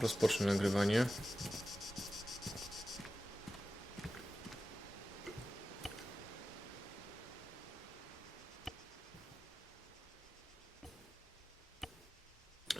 Rozpocznę nagrywanie.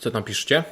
Co tam piszcie?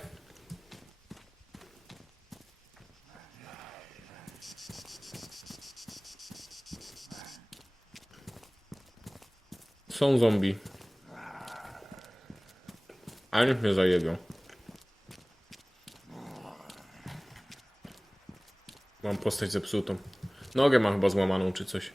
Są zombie. Ale mnie zajebią. Postać zepsutą. Nogę mam chyba złamaną czy coś.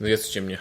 No jedzcie mnie.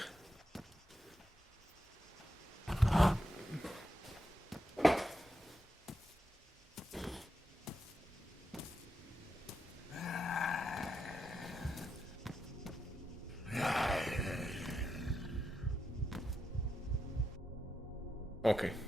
Okej.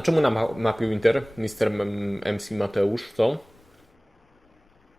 A czemu na ma- mapie Winter, Mr. M- MC Mateusz, co?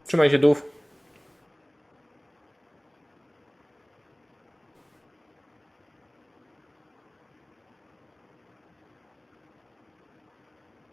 Trzymaj się dów.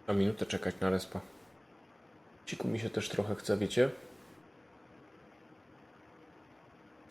Na minutę czekać na respa. Ciku mi się też trochę chce, wiecie?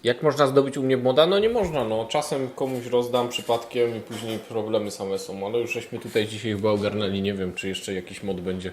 Jak można zdobyć u mnie moda? No nie można, no. Czasem komuś rozdam przypadkiem i później problemy same są, ale już żeśmy tutaj dzisiaj chyba ogarnęli, nie wiem, czy jeszcze jakiś mod będzie.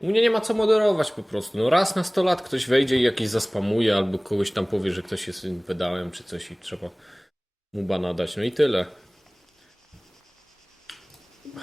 U mnie nie ma co moderować po prostu. No raz na 100 lat ktoś wejdzie i jakiś zaspamuje, albo kogoś tam powie, że ktoś jest wydałem, czy coś i trzeba mu bana dać. No i tyle.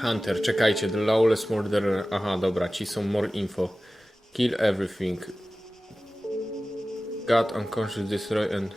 Hunter, czekajcie, The Lawless Murderer. Aha, dobra, ci są more info. Kill everything. God unconscious destroy and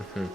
Mhm.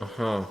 Aha.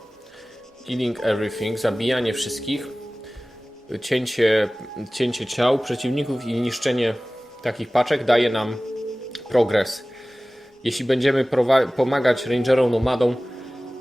Killing everything, zabijanie wszystkich, cięcie, cięcie ciał przeciwników i niszczenie takich paczek daje nam progres. Jeśli będziemy pomagać rangerom, nomadom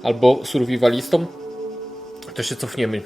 albo survivalistom, to się cofniemy.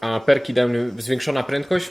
A perki dają zwiększona prędkość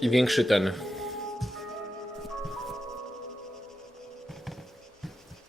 i większy ten.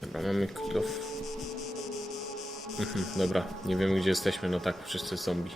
Dobra, mamy kill. Mhm, dobra, nie wiemy gdzie jesteśmy, no tak, wszyscy zombie.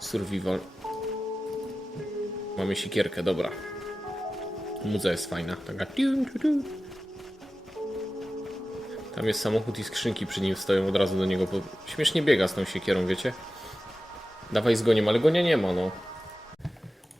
Survival. Mamy sikierkę, dobra. Muza jest fajna, taka. Tam jest samochód i skrzynki przy nim stoją od razu do niego. Po... Śmiesznie biega z tą siekierą, wiecie? Dawaj z goniem, ale gonia nie ma, no.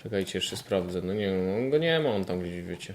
Czekajcie, jeszcze sprawdzę. No nie no, go nie ma, on tam gdzieś, wiecie.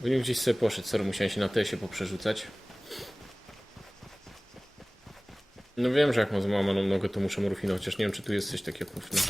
Gdzieś sobie poszedł, sorry, musiałem się na tesie poprzerzucać. No wiem, że jak mam złamaną nogę, to muszę morfinę, chociaż nie wiem, czy tu jest coś takiego pufne.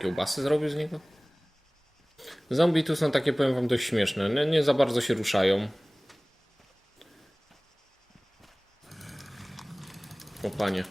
Kiełbasy zrobił z niego? Zombie tu są takie, powiem wam, dość śmieszne. Nie, nie za bardzo się ruszają. O panie.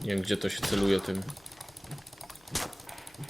Nie wiem, gdzie to się celuje tym.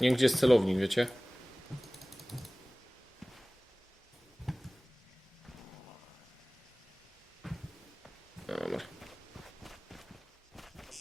Nie wiem, gdzie jest celownik, wiecie? Dobra.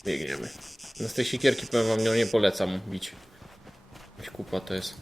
Biegniemy. No z tej sikierki powiem wam, no nie polecam bić. Jakaś kupa to jest.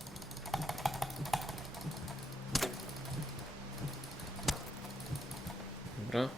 Dobra.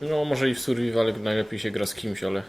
No, może i w survival najlepiej się gra z kimś, ale...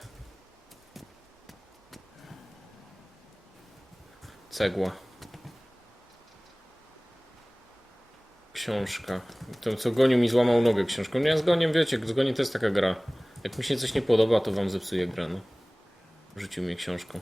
Cegła. Książka. To co gonił mi złamał nogę książką. Nie, z goniem wiecie, z goniem to jest taka gra. Jak mi się coś nie podoba, to wam zepsuje grę, no. Rzucił mnie książką.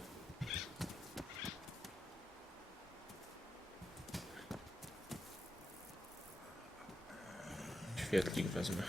Świetlik wezmę.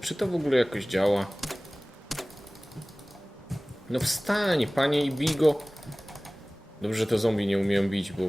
Czy to w ogóle jakoś działa? No wstań, panie i bigo. Dobrze, że to zombie nie umiem bić, bo...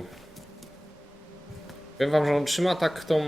Powiem wam, że on trzyma tak tą...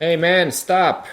Hey man, stop!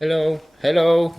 Hello, hello.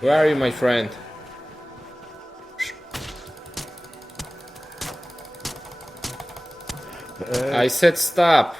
Where are you, my friend? Uh, I said stop.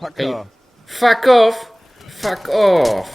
Fuck Ej, off. Fuck off! Fuck off!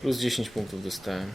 Plus 10 punktów dostałem.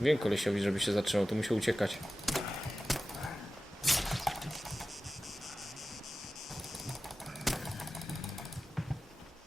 Wiem kolesiowi, żeby się zatrzymał, to musiał uciekać.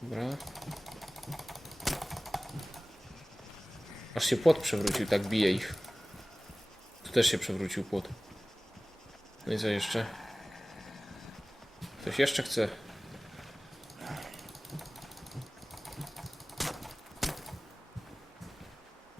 Dobra. Aż się płot przewrócił, tak bije ich. Tu też się przewrócił płot. No i co jeszcze? Ktoś jeszcze chce?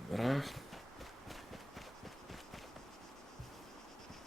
Dobra.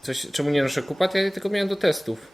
Coś, czemu nie noszę kupat? Ja tylko miałem do testów.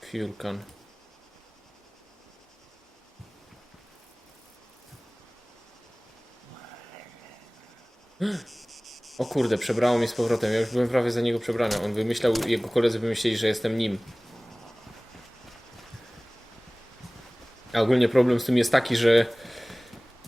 Fuel can. O kurde, przebrało mnie z powrotem. Ja już byłem prawie za niego przebrany. On wymyślał, jego koledzy wymyśleli, że jestem nim. A ogólnie problem z tym jest taki, że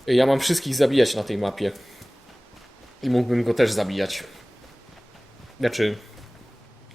ja mam wszystkich zabijać na tej mapie. I mógłbym go też zabijać. Znaczy,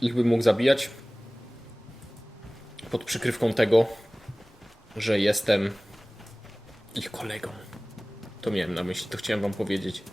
ich bym mógł zabijać pod przykrywką tego, że jestem ich kolegą. To miałem na myśli, to chciałem wam powiedzieć.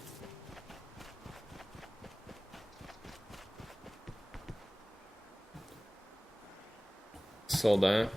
Sodę.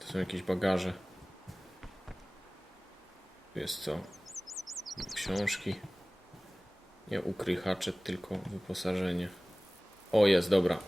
To są jakieś bagaże. Jest co? Książki. Nie ukryj haczet, tylko wyposażenie. O, jest, dobra.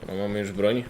Dobra, mamy już broń.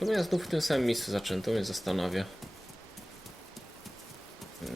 Czemu ja znów w tym samym miejscu zacząłem? To mnie zastanawia.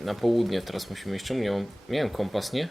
Na południe teraz musimy nie mam... Miałem kompas, nie?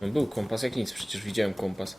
No był kompas, jak nic, przecież widziałem kompas.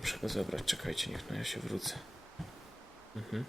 Muszę go zabrać, czekajcie, niech no ja się wrócę. Mhm.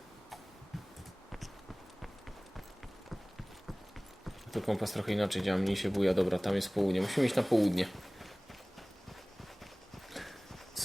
To kompas trochę inaczej działa, mniej się buja. Dobra, tam jest południe. Musimy iść na południe.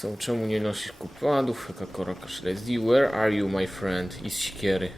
So, czemu nie nosisz kupadów? Jaka koraka śledzi? Where are you, my friend? I z siekiery.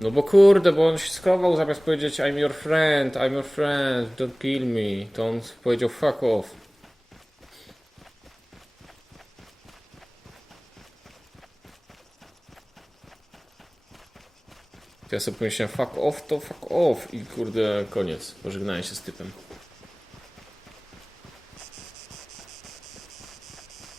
No bo kurde, bo on się schował zamiast powiedzieć I'm your friend, I'm your friend, don't kill me. To on powiedział fuck off. Ja sobie pomyślałem fuck off, to fuck off. I kurde, koniec. Pożegnałem się z typem.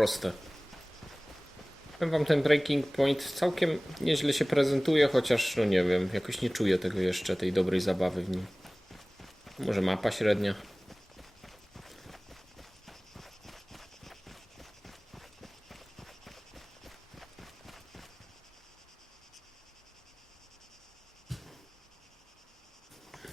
Proste. Powiem wam, ten Breaking Point całkiem nieźle się prezentuje, chociaż, no nie wiem, jakoś nie czuję tego jeszcze, tej dobrej zabawy w nim. Może mapa średnia.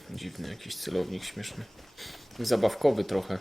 Dziwny jakiś celownik śmieszny. Zabawkowy trochę.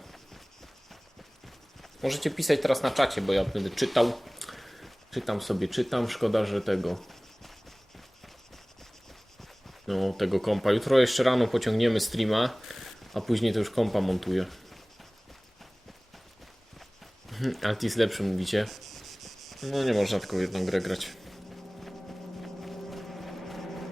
Możecie pisać teraz na czacie, bo ja będę czytał. Czytam sobie, czytam. Szkoda, że tego. No, tego kompa. Jutro jeszcze rano pociągniemy streama, a później to już kompa montuję. Altis lepszy mówicie? No nie można tylko jedną grę grać.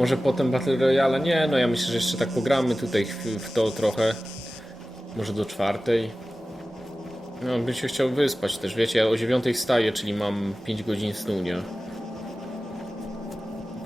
Może potem Battle Royale? Nie, no ja myślę, że jeszcze tak pogramy tutaj w, to trochę. Może do czwartej. No, bym się chciał wyspać też, wiecie, ja o dziewiątej wstaję, czyli mam 5 godzin snu, nie?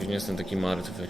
Nie jestem taki martwy.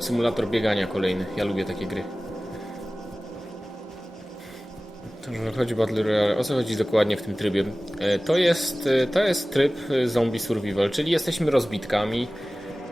Symulator biegania kolejny. Ja lubię takie gry. Chodzi Battle Royale. O co chodzi dokładnie w tym trybie? E, To jest, e, to jest tryb e, zombie survival, czyli jesteśmy rozbitkami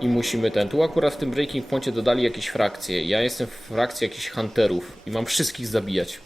i musimy ten. Tu akurat w tym Breaking Pointie dodali jakieś frakcje. Ja jestem w frakcji jakichś hunterów i mam wszystkich zabijać.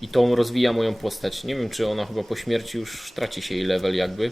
I to rozwija moją postać. Nie wiem, czy ona chyba po śmierci już traci się jej level jakby.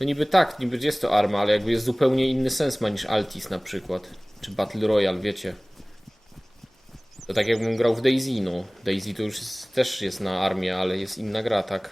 No niby tak, niby jest to arma, ale jakby jest zupełnie inny sens ma niż Altis na przykład. Czy Battle Royale, wiecie. To tak jakbym grał w Daisy, no. Daisy to już jest, też jest na armię, ale jest inna gra, tak.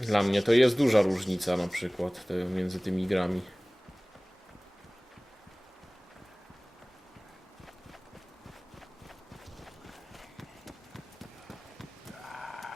Dla mnie to jest duża różnica na przykład między tymi grami.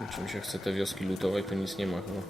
Czy mi się chce te wioski lutować, to nic nie ma chyba.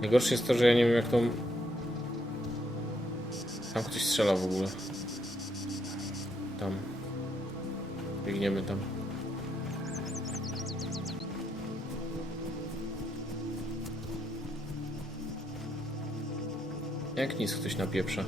Najgorsze jest to, że ja nie wiem jak to... Tam ktoś strzela w ogóle. Tam. Biegniemy tam. Jak nic ktoś napieprza.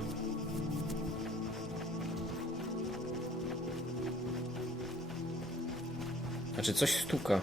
Znaczy coś stuka.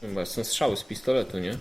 Chyba są strzały z pistoletu, nie?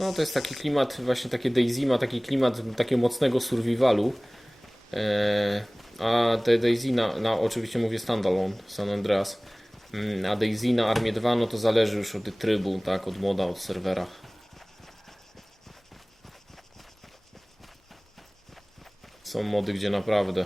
No to jest taki klimat, właśnie takie Daisy ma taki klimat takiego mocnego survivalu. Eee, a Daisy na, na, oczywiście mówię standalone, San Andreas. Mm, A Daisy na Armię 2, no to zależy już od trybu, tak, od moda, od serwera. Są mody, gdzie naprawdę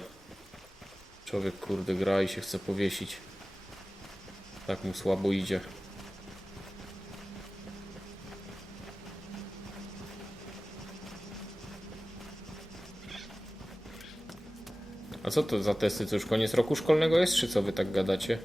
człowiek kurde gra i się chce powiesić. Tak mu słabo idzie. A co to za testy? To już koniec roku szkolnego jest, czy co wy tak gadacie?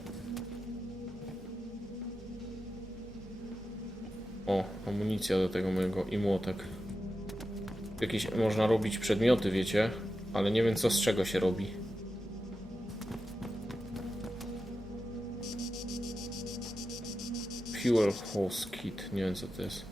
O, amunicja do tego mojego i młotek. Jakieś można robić przedmioty, wiecie, ale nie wiem co z czego się robi. Fuel hose kit, nie wiem co to jest.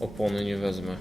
Opony nie wezmę.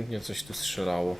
Ewidentnie coś tu strzelało.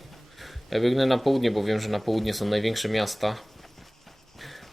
Ja biegnę na południe, bo wiem, że na południe są największe miasta.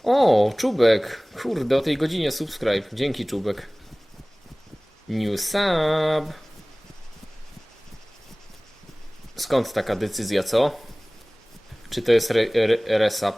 O, Czubek! Kurde, o tej godzinie subscribe. Dzięki, Czubek. New sub! Skąd taka decyzja, co? Czy to jest re, re, resub?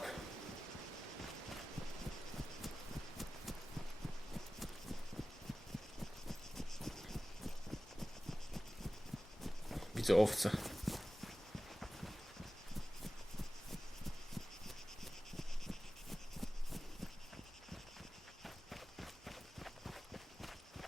Widzę owce.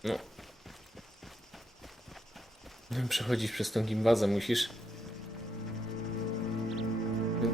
No. Przechodzisz przez tą gimbazę, musisz.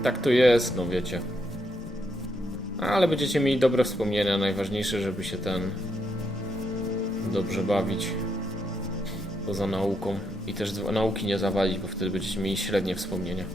Tak to jest, no wiecie. Ale będziecie mieli dobre wspomnienia. Najważniejsze, żeby się ten dobrze bawić. Poza nauką. I też nauki nie zawalić, bo wtedy będziecie mieli średnie wspomnienia.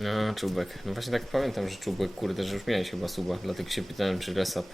No, czubek. No właśnie tak pamiętam, że czubek, kurde, że już miałeś chyba suba, dlatego się pytałem, czy resap.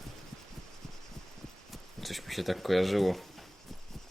Coś mi się tak kojarzyło.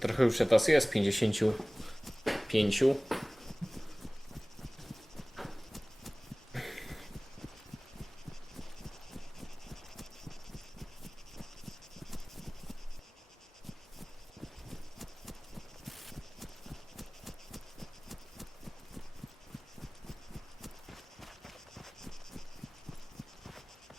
Trochę już teraz jest, 55.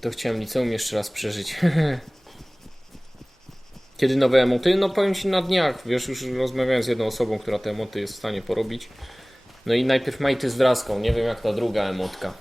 To chciałem liceum jeszcze raz przeżyć. Kiedy nowe emoty? No powiem Ci na dniach, wiesz, już rozmawiałem z jedną osobą, która te emoty jest w stanie porobić. No i najpierw majty z draską, nie wiem jak ta druga emotka.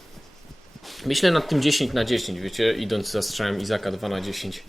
Myślę nad tym 10 na 10, wiecie, idąc za strzałem Izaka 2 na 10.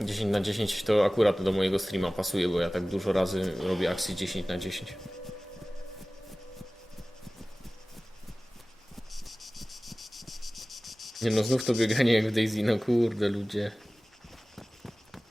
10 na 10 to akurat do mojego streama pasuje, bo ja tak dużo razy robię akcję 10 na 10. Nie no, znów to bieganie jak w Daisy, no kurde ludzie.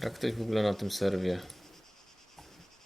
Jak ktoś w ogóle na tym serwie?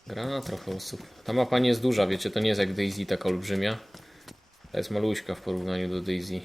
Gra trochę osób. Ta mapa nie jest duża, wiecie, to nie jest jak Daisy taka olbrzymia. To jest maluśka w porównaniu do Daisy.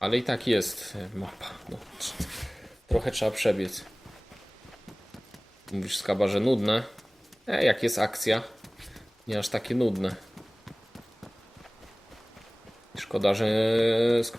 Ale i tak jest mapa. No, trochę trzeba przebiec. Mówisz skaba, że nudne. E, jak jest akcja, nie aż takie nudne. Szkoda, że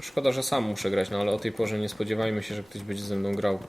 szkoda, że sam muszę grać, no ale o tej porze nie spodziewajmy się, że ktoś będzie ze mną grał.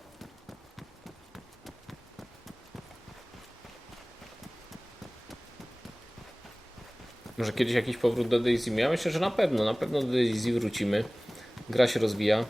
Może kiedyś jakiś powrót do Daisy? Ja myślę, że na pewno, na pewno do Daisy wrócimy. Gra się rozwija.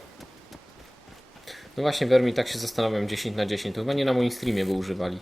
No właśnie, Vermi, tak się zastanawiam, 10 na 10, to chyba nie na moim streamie by używali.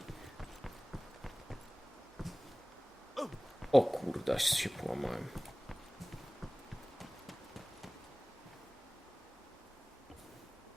O kurde, aż się połamałem.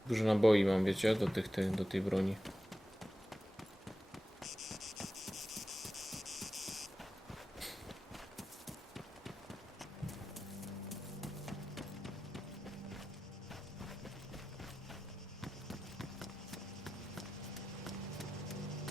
Dużo naboi mam, wiecie, do, tych, tej, do tej broni.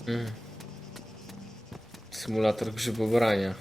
Mm. Symulator grzybobrania.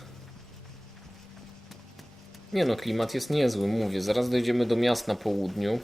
Nie no, klimat jest niezły, mówię. Zaraz dojdziemy do miast na południu.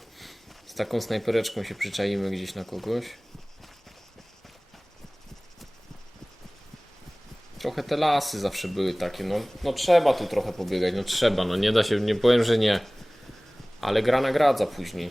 Z taką snajpereczką się przyczaimy gdzieś na kogoś. Trochę te lasy zawsze były takie, no, no trzeba tu trochę pobiegać, no trzeba, no nie da się, nie powiem, że nie. Ale gra nagradza później.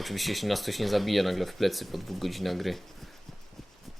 Oczywiście jeśli nas ktoś nie zabije nagle w plecy po dwóch godzinach gry.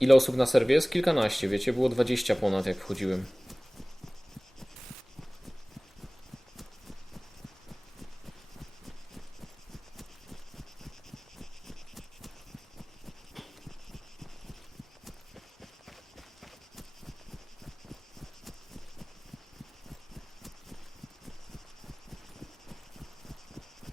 Ile osób na serwie jest? Kilkanaście, wiecie, było 20 ponad jak wchodziłem.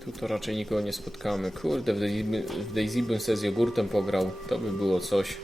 Tu to raczej nikogo nie spotkamy. Kurde, w Daisy, bym sobie z jogurtem pograł. To by było coś.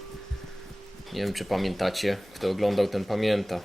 Nie wiem, czy pamiętacie. Kto oglądał, ten pamięta.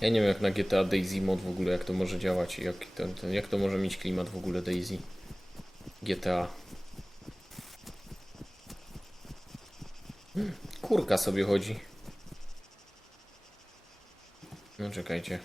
Ja nie wiem, jak na GTA Daisy mod w ogóle, jak to może działać. i Jak, ten, ten, jak to może mieć klimat w ogóle Daisy. GTA. Hmm, Kurka sobie chodzi. No czekajcie.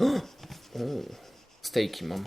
Stejki mam.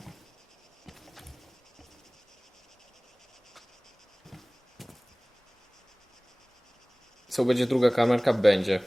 Co będzie druga kamerka? Będzie.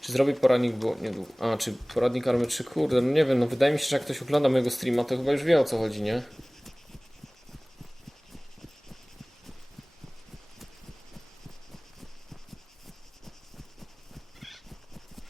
Czy zrobię poradnik, bo nie dłu- A, czy poradnik army 3? Kurde, no nie wiem, no wydaje mi się, że jak ktoś ogląda mojego streama, to chyba już wie o co chodzi, nie?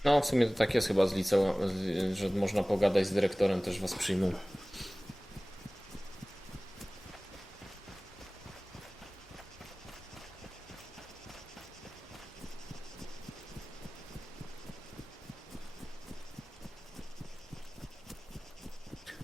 No, w sumie to tak jest chyba z liceum, że można pogadać z dyrektorem, też was przyjmą.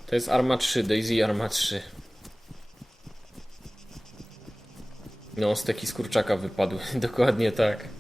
To jest Arma 3, Daisy Arma 3. No, steki z kurczaka wypadły. Dokładnie tak.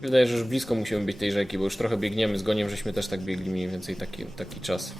Wydaje, że już blisko musimy być tej rzeki, bo już trochę biegniemy. Z goniem żeśmy też tak biegli mniej więcej taki, taki czas.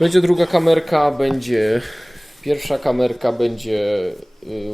Będzie druga kamerka, będzie... Pierwsza kamerka będzie y,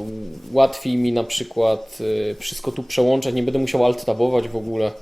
łatwiej mi na przykład y, wszystko tu przełączać, nie będę musiał alt-tabować w ogóle.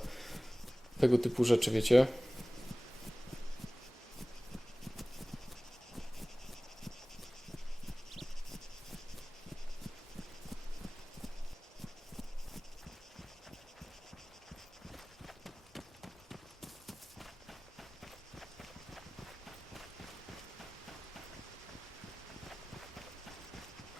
Tego typu rzeczy, wiecie?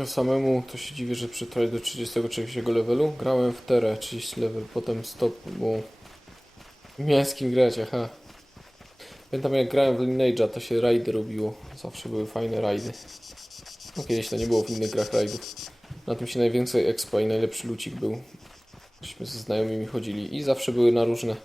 No samemu to się dziwię, że przetrwali do 33 levelu. Grałem w Terę 30 level, potem stop, bo miałem z kim grać, aha. Pamiętam jak grałem w Lineage'a, to się rajdy robiło. Zawsze były fajne rajdy. No kiedyś to nie było w innych grach rajdów. Na tym się najwięcej expa i najlepszy lucik był. Żeśmy ze znajomymi chodzili i zawsze były na różne...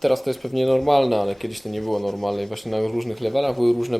Teraz to jest pewnie normalne, ale kiedyś to nie było normalne i właśnie na różnych levelach były różne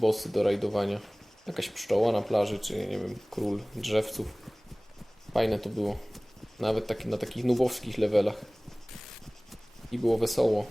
bossy do rajdowania. Jakaś pszczoła na plaży, czy nie wiem, król drzewców. Fajne to było. Nawet taki, na takich nubowskich levelach. I było wesoło.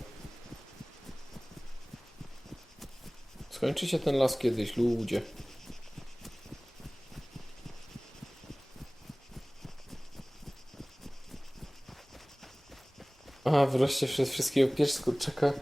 Skończy się ten las kiedyś, ludzie. Aha, wreszcie wszystkiego pies z kurczaka.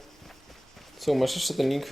Co, masz jeszcze ten link?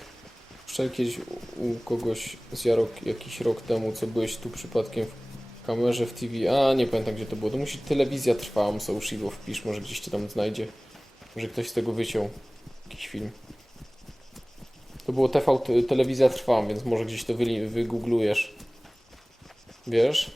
Kiedyś u kogoś z Jarok jakiś rok temu, co byłeś tu przypadkiem w kamerze w TV. A, nie pamiętam gdzie to było. To musi telewizja trwała, Soushivo wpisz, może gdzieś cię tam znajdzie. Może ktoś z tego wyciął jakiś film. To było TV, te- telewizja trwała, więc może gdzieś to wygooglujesz. Wiesz?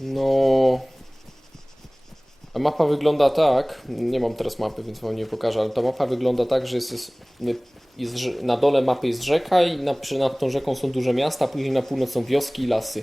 No. A mapa wygląda tak. Nie mam teraz mapy, więc wam nie pokażę, ale ta mapa wygląda tak, że jest, jest, jest na dole mapy jest rzeka i na, nad tą rzeką są duże miasta, później na północ są wioski i lasy.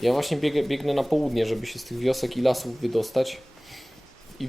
Ja właśnie biegę, biegnę na południe, żeby się z tych wiosek i lasów wydostać i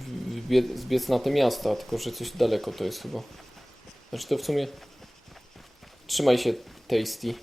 zbiec na te miasta, tylko że coś daleko to jest chyba. Znaczy to w sumie. Trzymaj się, Tasty.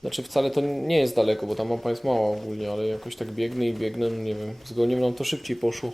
Znaczy wcale to nie jest daleko, bo ta mapa jest mała ogólnie, ale jakoś tak biegnę i biegnę, no nie wiem, z goniem nam to szybciej poszło.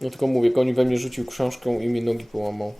No tylko mówię, goni we mnie rzucił książką i mi nogi połamał.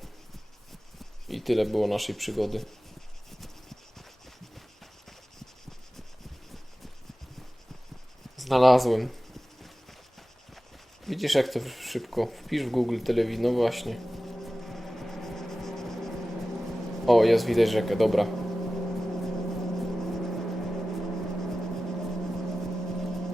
I tyle było naszej przygody. Znalazłem. Widzisz jak to szybko. Wpisz w Google telewizję, no właśnie. O, jest widać rzekę, dobra.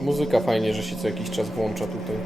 Muzyka fajnie, że się co jakiś czas włącza tutaj.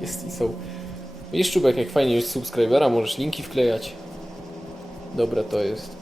Jest i są. Jest czubek, jak fajnie jest subskrybera, możesz linki wklejać. Dobre to jest.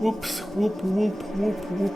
Ups, łup, łup, łup, łup.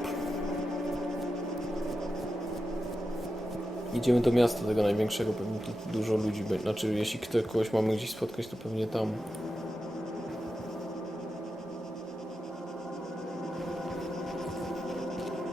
Idziemy do miasta tego największego, pewnie tu dużo ludzi będzie. Znaczy, jeśli ktoś, kogoś mamy gdzieś spotkać, to pewnie tam.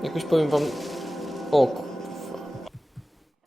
Jakoś powiem wam... O kurwa.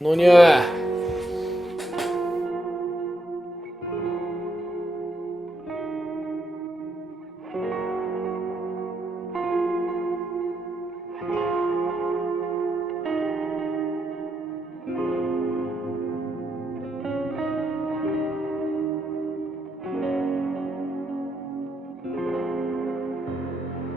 No nie!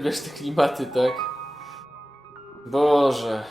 Uwielbiasz te klimaty, tak? Boże.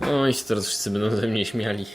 No i teraz wszyscy będą ze mnie śmiali.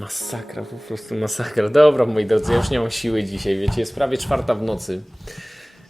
Masakra, po prostu masakra. Dobra, moi drodzy, ja już nie mam siły dzisiaj, wiecie, jest prawie czwarta w nocy.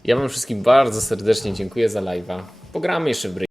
Ja wam wszystkim bardzo serdecznie dziękuję za live'a. Pogramy jeszcze w.